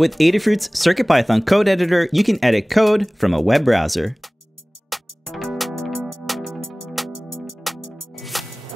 With Adafruit's CircuitPython code editor, you can edit code from a web browser.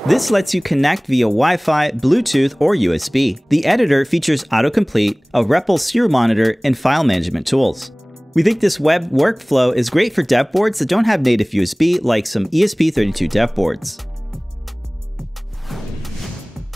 This lets you connect via Wi-Fi, Bluetooth, or USB. The editor features autocomplete, a REPL serial monitor, and file management tools. We think this web workflow is great for dev boards that don't have native USB like some ESP32 dev boards.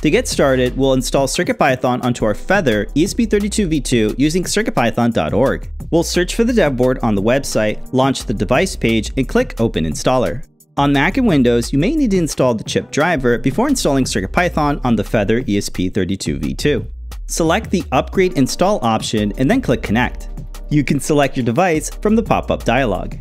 To get started, we'll install CircuitPython onto our Feather ESP32v2 using circuitpython.org. We'll search for the dev board on the website, launch the device page, and click Open Installer. On Mac and Windows, you may need to install the chip driver before installing CircuitPython on the Feather ESP32v2. Select the Upgrade Install option and then click Connect. You can select your device from the pop-up dialog.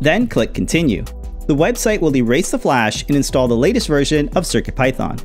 Then click Continue. The website will erase the flash and install the latest version of CircuitPython.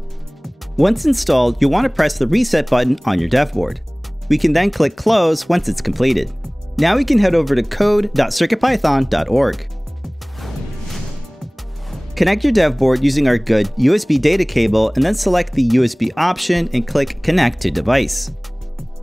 Once installed, you'll want to press the reset button on your dev board. We can then click close once it's completed. Now we can head over to code.circuitpython.org. Connect your dev board using our good USB data cable and then select the USB option and click Connect to Device.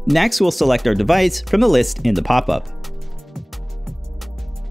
Next, we'll select our device from the list in the pop-up.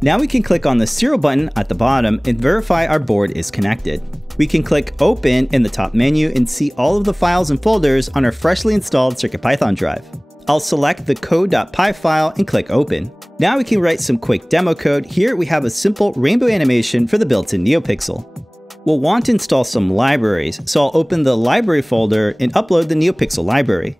Now we can click on the serial button at the bottom and verify our board is connected. We can click Open in the top menu and see all of the files and folders on our freshly installed CircuitPython drive. I'll select the code.py file and click Open. Now we can write some quick demo code. Here we have a simple rainbow animation for the built-in NeoPixel. We'll want to install some libraries, so I'll open the library folder and upload the NeoPixel library.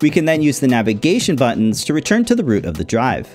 We can then use the navigation buttons to return to the root of the drive.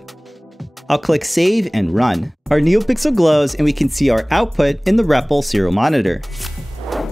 I'll click Save and Run. Our NeoPixel glows and we can see our output in the REPL serial monitor.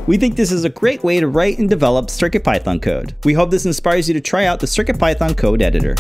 We think this is a great way to write and develop CircuitPython code. We hope this inspires you to try out the CircuitPython code editor.